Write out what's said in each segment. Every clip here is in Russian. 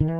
Сегодня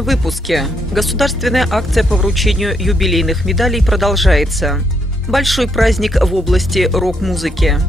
в выпуске. Государственная акция по вручению юбилейных медалей продолжается. Большой праздник в области рок-музыки.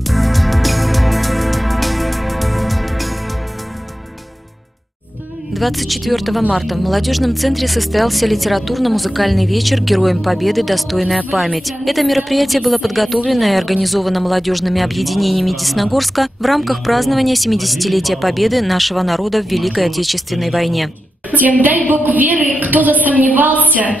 24 марта в молодежном центре состоялся литературно-музыкальный вечер «Героям Победы. Достойная память». Это мероприятие было подготовлено и организовано молодежными объединениями Десногорска в рамках празднования 70-летия Победы нашего народа в Великой Отечественной войне. Тем дай Бог веры, кто засомневался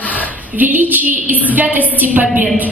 в величии и святости побед.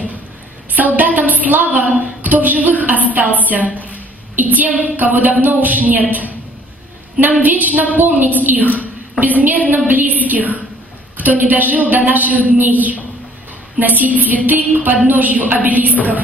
Солдатам слава, кто в живых остался, и тем, кого давно уж нет – нам вечно помнить их, безмерно близких, кто не дожил до наших дней, носить цветы к подножью обелисков,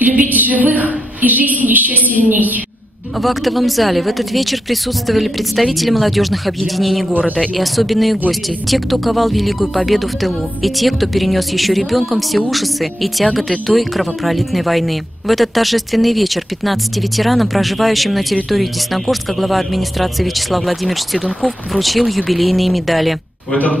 любить живых и жизнь еще сильней. В актовом зале в этот вечер присутствовали представители молодежных объединений города и особенные гости, те, кто ковал великую победу в тылу, и те, кто перенес еще ребенком все ужасы и тяготы той кровопролитной войны. В этот торжественный вечер 15 ветеранам, проживающим на территории Десногорска, глава администрации Вячеслав Владимирович Седунков вручил юбилейные медали. В этот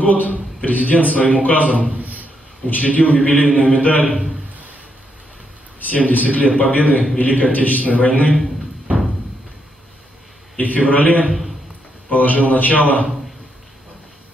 год президент своим указом учредил юбилейную медаль 70 лет победы Великой Отечественной войны и в феврале положил начало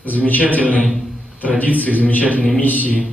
замечательной традиции, замечательной миссии,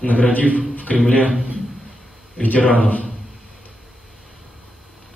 наградив в Кремле ветеранов.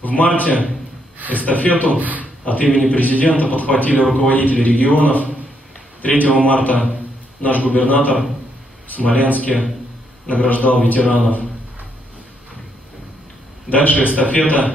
В марте эстафету от имени президента подхватили руководители регионов. 3 марта наш губернатор в Смоленске награждал ветеранов. Дальше эстафета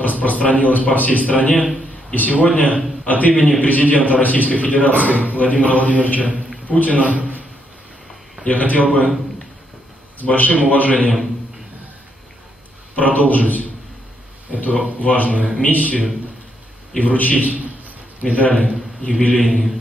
распространилась по всей стране. И сегодня от имени президента Российской Федерации Владимира Владимировича Путина я хотел бы с большим уважением продолжить эту важную миссию и вручить медали юбилейные,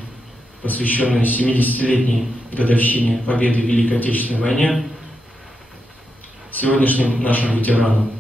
посвященные 70-летней годовщине победы в Великой Отечественной войне, сегодняшним нашим ветеранам.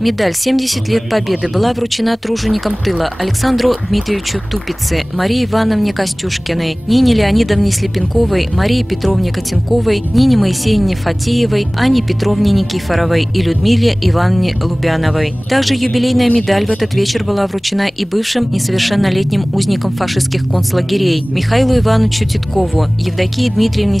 Медаль «70 лет Победы» была вручена труженикам тыла Александру Дмитриевичу Тупице, Марии Ивановне Костюшкиной, Нине Леонидовне Слепенковой, Марии Петровне Котенковой, Нине Моисеевне Фатеевой, Анне Петровне Никифоровой и Людмиле Ивановне Лубяновой. Также юбилейная медаль в этот вечер была вручена и бывшим несовершеннолетним узникам фашистских концлагерей Михаилу Ивановичу Титкову, Евдокии Дмитриевне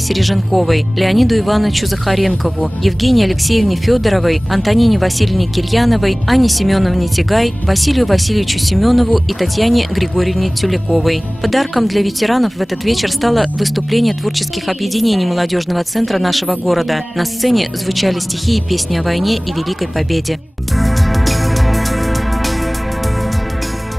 Сереженковой, Леониду Ивановичу Захаренкову, Евгении Алексеевне Федоровой, Антонине Васильевне Кирьяновой, Ульяновой, Анне Семеновне Тигай, Василию Васильевичу Семенову и Татьяне Григорьевне Тюляковой. Подарком для ветеранов в этот вечер стало выступление творческих объединений молодежного центра нашего города. На сцене звучали стихи и песни о войне и Великой Победе.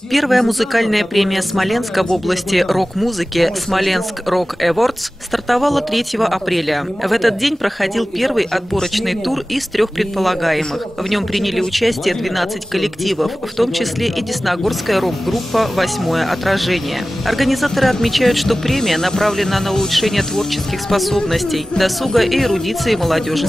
Первая музыкальная премия Смоленска в области рок-музыки «Смоленск Рок Эвордс» стартовала 3 апреля. В этот день проходил первый отборочный тур из трех предполагаемых. В нем приняли участие 12 коллективов, в том числе и десногорская рок-группа «Восьмое отражение». Организаторы отмечают, что премия направлена на улучшение творческих способностей, досуга и эрудиции молодежи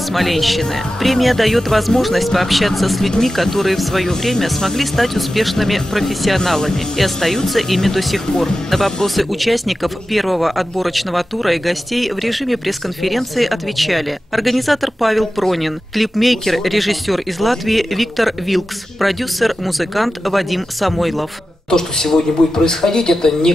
Смоленщины. Премия дает возможность пообщаться с людьми, которые в свое время смогли стать успешными профессионалами профессионалами и остаются ими до сих пор. На вопросы участников первого отборочного тура и гостей в режиме пресс-конференции отвечали организатор Павел Пронин, клипмейкер, режиссер из Латвии Виктор Вилкс, продюсер, музыкант Вадим Самойлов. То, что сегодня будет происходить, это не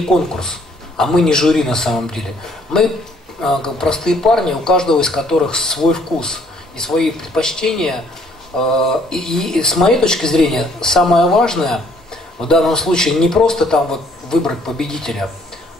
конкурс, а мы не жюри на самом деле. Мы а, простые парни, у каждого из которых свой вкус и свои предпочтения. А, и, и с моей точки зрения, самое важное – в данном случае не просто там вот выбрать победителя,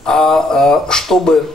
а, а чтобы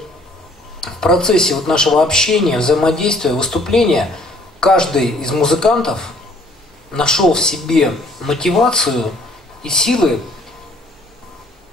в процессе вот нашего общения, взаимодействия, выступления каждый из музыкантов нашел в себе мотивацию и силы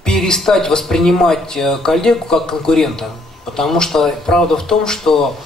перестать воспринимать э, коллегу как конкурента. Потому что правда в том, что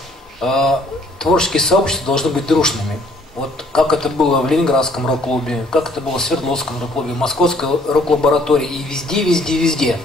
э, творческие сообщества должны быть дружными. Вот как это было в Ленинградском рок-клубе, как это было в Свердловском рок-клубе, в Московской рок-лаборатории и везде, везде, везде.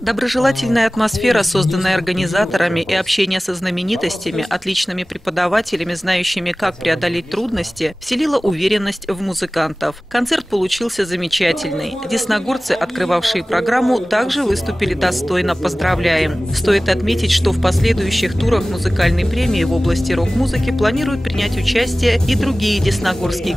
Доброжелательная атмосфера, созданная организаторами и общение со знаменитостями, отличными преподавателями, знающими, как преодолеть трудности, вселила уверенность в музыкантов. Концерт получился замечательный. Десногорцы, открывавшие программу, также выступили достойно. Поздравляем! Стоит отметить, что в последующих турах музыкальной премии в области рок-музыки планируют принять участие и другие десногорские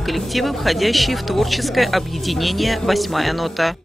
коллективы, входящие в творческое объединение «Восьмая нота».